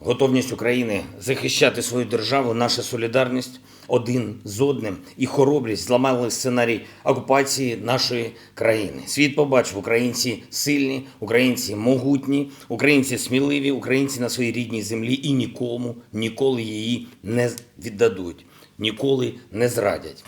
готовність України захищати свою державу, наша солідарність один з одним і хоробрість зламали сценарій окупації нашої країни. Світ побачив українці сильні, українці могутні, українці сміливі, українці на своїй рідній землі і нікому ніколи її не віддадуть, ніколи не зрадять.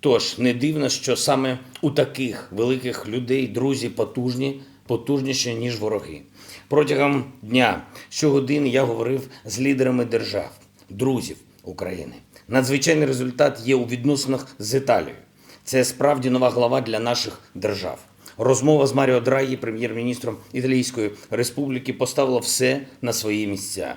Тож не дивно, що саме у таких великих людей друзі потужні, потужніші, ніж вороги. Протягом дня щогодини я говорив з лідерами держав, друзів України. Надзвичайний результат є у відносинах з Італією. Це справді нова глава для наших держав. Розмова з Маріо Драгі, прем'єр-міністром Італійської республіки, поставила все на свої місця.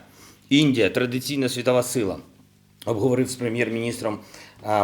Індія традиційна світова сила обговорив з прем'єр-міністром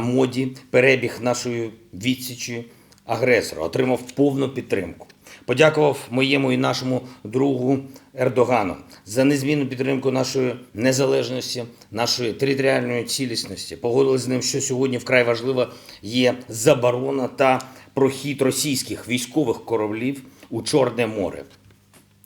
Моді перебіг нашої відсічі агресора, отримав повну підтримку. Подякував моєму і нашому другу Ердогану за незмінну підтримку нашої незалежності, нашої територіальної цілісності. Погодили з ним, що сьогодні вкрай важлива є заборона та прохід російських військових кораблів у Чорне море.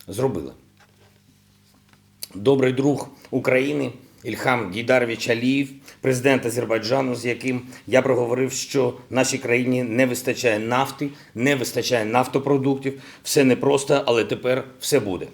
Зробили добрий друг України Ільхам Гійдарович Аліїв, президент Азербайджану, з яким я проговорив, що нашій країні не вистачає нафти, не вистачає нафтопродуктів. Все непросто, але тепер все буде.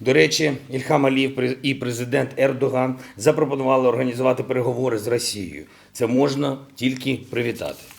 До речі, Ільхам Аліїв і президент Ердоган запропонували організувати переговори з Росією. Це можна тільки привітати.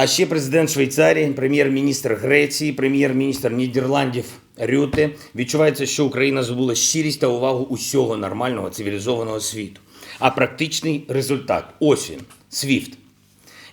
А ще президент Швейцарії, прем'єр-міністр Греції, прем'єр-міністр Нідерландів Рюте. Відчувається, що Україна здобула щирість та увагу усього нормального цивілізованого світу. А практичний результат ось він СВІФТ.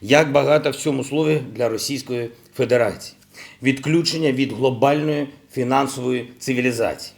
Як багато в цьому слові для Російської Федерації. Відключення від глобальної фінансової цивілізації.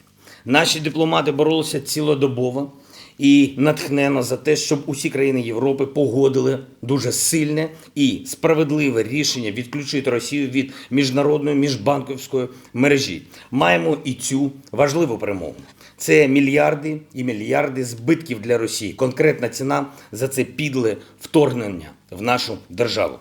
Наші дипломати боролися цілодобово і натхненно за те, щоб усі країни Європи погодили дуже сильне і справедливе рішення відключити Росію від міжнародної міжбанківської мережі. Маємо і цю важливу перемогу. Це мільярди і мільярди збитків для Росії. Конкретна ціна за це підле вторгнення в нашу державу.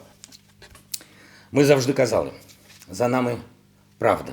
Ми завжди казали, за нами правда.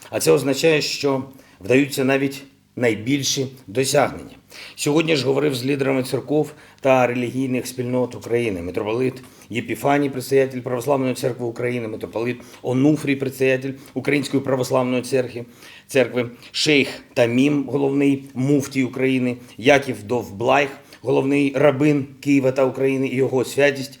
А це означає, що вдаються навіть найбільші досягнення. Сьогодні ж говорив з лідерами церков та релігійних спільнот України. Митрополит Єпіфаній, предстоятель Православної церкви України, митрополит Онуфрій, предстоятель Української православної церкви, церкви, шейх Тамім, головний муфтій України, Яків Довблайх, головний рабин Києва та України і його святість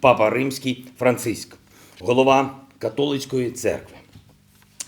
Папа Римський Франциск, голова католицької церкви.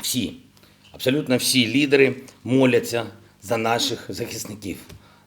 Всі, абсолютно всі лідери моляться за наших захисників,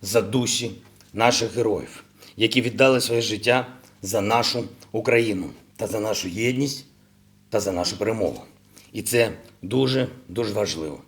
за душі наших героїв, які віддали своє життя за нашу Україну та за нашу єдність та за нашу перемогу. І це дуже дуже важливо.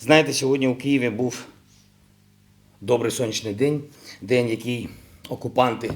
Знаєте, сьогодні у Києві був добрий сонячний день, день, який окупанти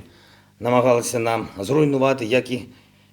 намагалися нам зруйнувати, як і,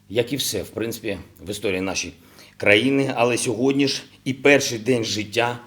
як і все, в принципі, в історії нашої країни. Але сьогодні ж і перший день життя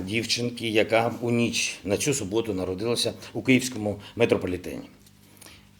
дівчинки, яка у ніч на цю суботу народилася у київському метрополітені.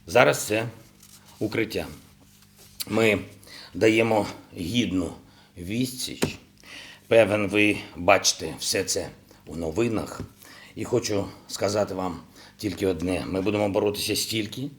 Зараз це укриття. Ми даємо гідну відсіч. Певен, ви бачите все це у новинах. І хочу сказати вам тільки одне: ми будемо боротися стільки,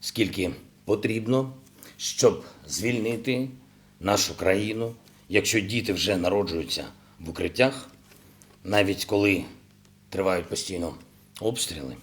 скільки потрібно, щоб звільнити нашу країну. Якщо діти вже народжуються в укриттях, навіть коли тривають постійно обстріли,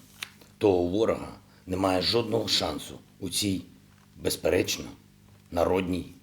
то у ворога немає жодного шансу у цій безперечно народній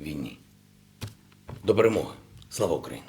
війні. До перемоги! Слава Україні!